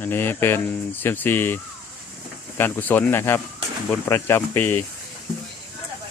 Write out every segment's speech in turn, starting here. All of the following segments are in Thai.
อันนี้เป็นเซียมซีการกุศลนะครับ บุญประจำปี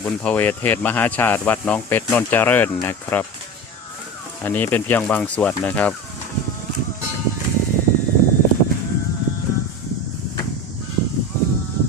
บุญพระเวทเทศมหาชาติ วัดน้องเป็ดนนท์เจริญนะครับ อันนี้เป็นเพียงบางส่วนนะครับ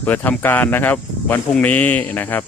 เปิดทำการนะครับ วันพรุ่งนี้นะครับ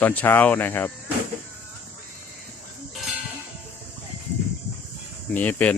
ตอนเช้านะครับ นี้เป็น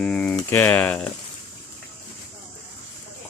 แค่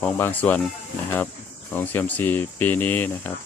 ของบางส่วนนะครับของเซียมซีปีนี้นะครับ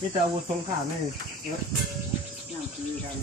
มีแต่อาวุธสงครามนี่รถย่างตีกัน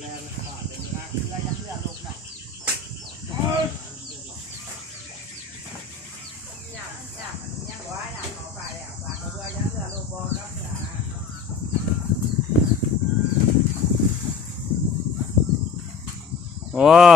แรงขาดเป็นมากเรือยังเรือลงนะว้า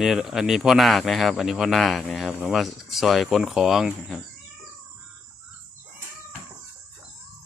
นี่อันนี้พ่อนาคนะครับ อันนี้พ่อนาคนะครับคำว่าซอยคนของนะครับ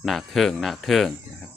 นาคเทิงนาคเทิงนะครับ